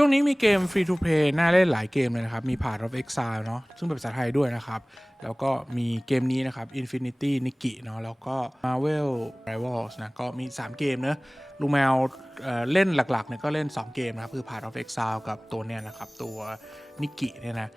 ช่วงนี้มีเกม Free to Play น่าเล่นหลายเกมเลยนะครับ มี Path of Exile เนาะซึ่งเป็นภาษาไทยด้วยนะครับ แล้วก็มีเกมนี้นะครับ Infinity n i k i เนาะแล้วก็ Marvel Rivals นะก็มี 3 เกมเนอะลูแมวเอ่อเล่นหลักๆเนี่ยก็เล่น 2 เกมนะครับ คือ Path of Exile กับตัวเนี้ยนะครับตัว Nikki เนี่ยนะ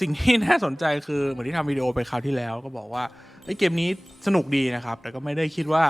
สิ่งที่น่าสนใจคือเหมือนที่ทำวิดีโอไปคราวที่แล้วก็บอกว่าเอ้เกมนี้สนุกดีนะครับ แต่ก็ไม่ได้คิดว่า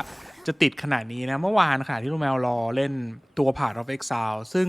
จะติดขนาดนี้นะเมื่อวานขณะที่ลูแมวรอเล่นตัว Path of Exile ซึ่ง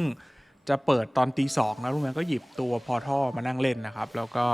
จะเปิดตอนตีสองนะลูกแมวก็หยิบตัวพอท่อมานั่งเล่นนะครับ แล้วก็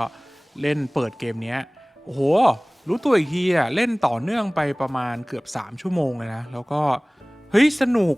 เล่นเปิดเกมเนี้ยโอ้โห รู้ตัวอีกทีอะเล่นต่อเนื่องไปประมาณเกือบ 3 ชั่วโมงเลยนะ แล้วก็ เฮ้ย สนุก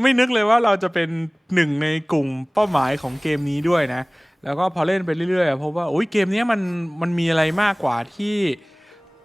ไม่นึกเลยว่าเราจะเป็นหนึ่งในกลุ่มเป้าหมายของเกมนี้ด้วยนะ แล้วก็พอเล่นไปเรื่อยๆพบว่าโอ้ยเกมนี้มันมันมีอะไรมากกว่าที่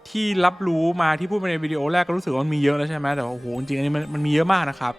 ที่รับรู้มาที่พูดไปในวิดีโอแรกก็รู้สึกว่ามันมีเยอะแล้วใช่ไหมแต่ว่าโอ้โหจริงอันนี้มันมันมีเยอะมากนะครับ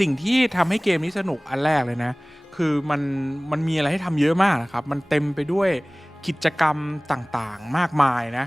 สิ่งที่ทำให้เกมนี้สนุกอันแรกเลยนะ คือมันมันมีอะไรให้ทำเยอะมากนะครับ มันเต็มไปด้วยกิจกรรมต่างๆ มากมายนะ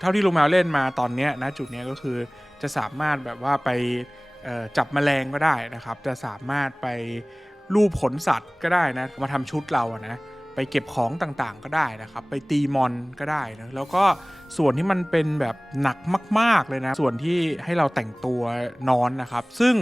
เท่าที่ลุงแมวเล่นมาตอนนี้นะจุดนี้ก็คือจะสามารถแบบว่าไปจับแมลงก็ได้นะครับ จะสามารถไปลูบขนสัตว์ก็ได้นะมาทำชุดเราอะนะ ไปเก็บของต่างๆ ก็ได้นะครับ ไปตีมอนก็ได้นะแล้วก็ส่วนที่มันเป็นแบบหนักมากๆเลยนะ ส่วนที่ให้เราแต่งตัวนอนนะครับ ซึ่ง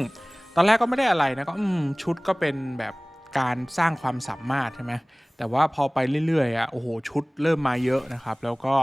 ตอนแรกก็ไม่ได้อะไรนะก็ชุดก็เป็นแบบการสร้างความสามารถใช่ไหมแต่ว่าพอไปเรื่อยๆอะโอ้โหชุดเริ่มมาเยอะนะครับ แล้วก็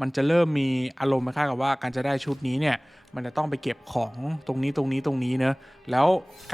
มันจะเริ่มมีอารมณ์คล้ายกับว่าการจะได้ชุดนี้เนี่ยมันจะต้องไปเก็บของตรงนี้ตรงนี้ตรงนี้เนอะแล้ว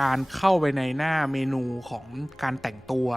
การเข้าไปในหน้าเมนูของการแต่งตัว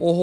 โอ้โห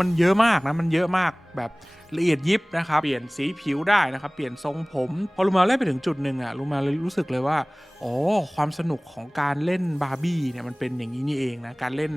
มันเยอะมากนะ มันเยอะมากแบบละเอียดยิบนะครับ เปลี่ยนสีผิวได้นะครับ เปลี่ยนทรงผม พอลูมาเล่นไปถึงจุดหนึ่งอะลูมาเลยรู้สึกเลยว่า อ๋อ ความสนุกของการเล่นบาร์บี้เนี่ยมันเป็นอย่างนี้นี่เองนะ การเล่น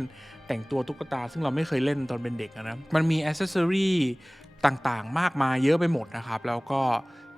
แต่งตัวตุ๊กตา ซึ่งเราไม่เคยเล่นตอนเป็นเด็กนะ มันมีอ c เซสซอรีต่างๆ มากมายเยอะไปหมดนะครับ แล้วก็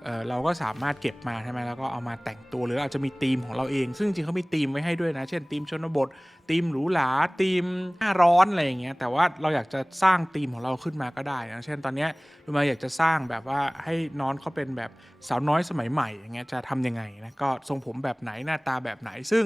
เเราก็สามารถเก็บมาใช่ไหมแล้วก็เอามาแต่งตัวหรืออาจจะมีธีมของเราเอง ซึ่งจริงเขามีธีมไว้ให้ด้วยนะ เช่นธีมชนบทธีมหรูหราธีมหน้าร้อนอะไรอย่างเงี้ยแต่ว่าเราอยากจะสร้างธีมของเราขึ้นมาก็ได้นะเช่นตอนนี้ลุมาอยากจะสร้างแบบว่าให้น้องเขาเป็นแบบสาวน้อยสมัยใหม่อย่างเงี้ยจะทำยังไงนะก็ทรงผมแบบไหนหน้าตาแบบไหนซึ่ง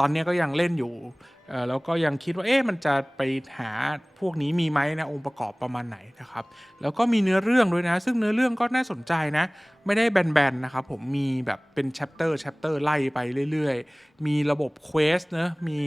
ตอนนี้ก็ยังเล่นอยู่เอ่อแล้วก็ยังคิดว่าเอ๊ะมันจะไปหาพวกนี้มีไหมนะองค์ประกอบประมาณไหนนะครับ แล้วก็มีเนื้อเรื่องด้วยนะ ซึ่งเนื้อเรื่องก็น่าสนใจนะ ไม่ได้แบนๆนะครับผมมีแบบเป็นแชปเตอร์แชปเตอร์ไล่ไปเรื่อยๆ มีระบบเควสเนะมี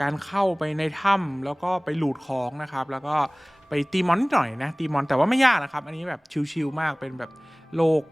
การเข้าไปในถ้ำแล้วก็ไปหลูดของนะครับ แล้วก็ ไปตีมอนนิดหน่อยนะตีมอนแต่ว่าไม่ยากนะครับ อันนี้แบบชิลๆมากเป็นแบบโลก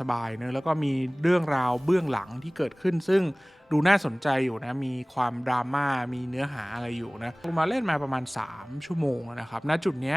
สบายๆเนะแล้วก็มีเรื่องราวเบื้องหลังที่เกิดขึ้น ซึ่งดูน่าสนใจอยู่นะ มีความดราม่ามีเนื้อหาอะไรอยู่นะผมมาเล่นมาประมาณ 3 ชั่วโมงนะครับณจุดนี้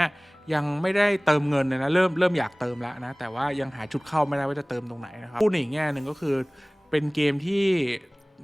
ยังไม่ได้เติมเงินเลยนะเริ่มเริ่มอยากเติมแล้วนะ แต่ว่ายังหาจุดเข้าไม่ได้ว่าจะเติมตรงไหนนะครับพูดในอีกแง่หนึ่งก็คือเป็นเกมที่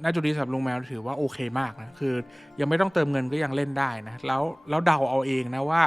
ณจุดนี้สำหรับลุงแมวถือว่าโอเคมากนะ คือยังไม่ต้องเติมเงินก็ยังเล่นได้นะ แล้วแล้วเดาเอาเองนะว่า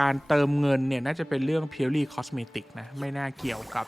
การเติมเงินเนี่ยน่าจะเป็นเรื่อง purely cosmetic นะ ไม่น่าเกี่ยวกับ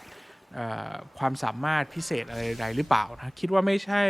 ความสามารถพิเศษอะไรใดหรือเปล่านะ คิดว่าไม่ใช่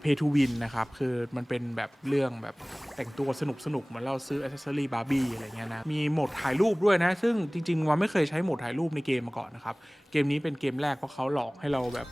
เพย์ทูวินนะครับ คือมันเป็นแบบเรื่องแบบแต่งตัวสนุกสนุกๆเหมือนเราซื้ออ c เซ s ซอรี่บาร์บี้อะไรเงี้ยนะ มีโหมดถ่ายรูปด้วยนะ ซึ่งจริงๆว่าไม่เคยใช้โหมดถ่ายรูปในเกมมาก่อนนะครับ เกมนี้เป็นเกมแรกเพราะเขาหลอกให้เราแบบ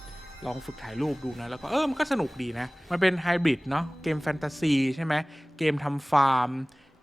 ลองฝึกถ่ายรูปดูนะ แล้วก็เออมันก็สนุกดีนะ มันเป็นไฮบริดเนาะเกมแฟนตาซีใช่ไหมเกมทำฟาร์ม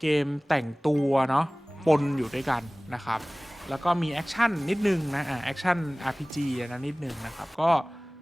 เกมแต่งตัวเนาะ ปนอยู่ด้วยกันนะครับ แล้วก็มีแอคชั่นนิดนึงนะอ่าแอคชั่น RPG นะนิดนึงนะครับ ก็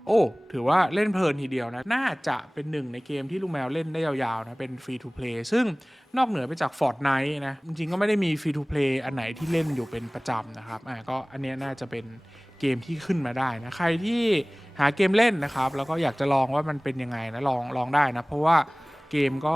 โอ้ ถือว่าเล่นเพลินทีเดียวนะ น่าจะเป็นหนึ่งในเกมที่ลูกแมวเล่นได้ยาวๆนะ เป็นฟรีทูเพลย์ซึ่งนอกเหนือไปจาก Fortnite นะ จริงๆก็ไม่ได้มีฟรีทูเพลย์อันไหนที่เล่นอยู่เป็นประจำนะครับ อ่าก็อันนี้น่าจะเป็นเกมที่ขึ้นมาได้นะ ใครที่หาเกมเล่นนะครับ แล้วก็อยากจะลองว่ามันเป็นยังไงนะ ลองลองได้นะ เพราะว่า เกมก็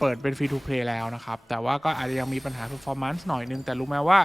เปิดเป็นฟรีทูเพลย์แล้วนะครับ แต่ว่าก็อาจจะยังมีปัญหา performance หน่อยนึง แต่รู้ไหมว่า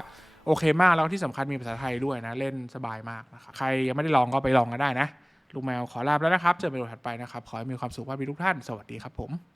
โอเคมากแล้วที่สำคัญมีภาษาไทยด้วยนะ เล่นสบายมากนะครับใครยังไม่ได้ลองก็ไปลองกันได้นะ ลูกแมวขอลาไปแล้วนะครับ เจอกันในวันถัดไปนะครับ ขอให้มีความสุขมากทุกท่าน สวัสดีครับผม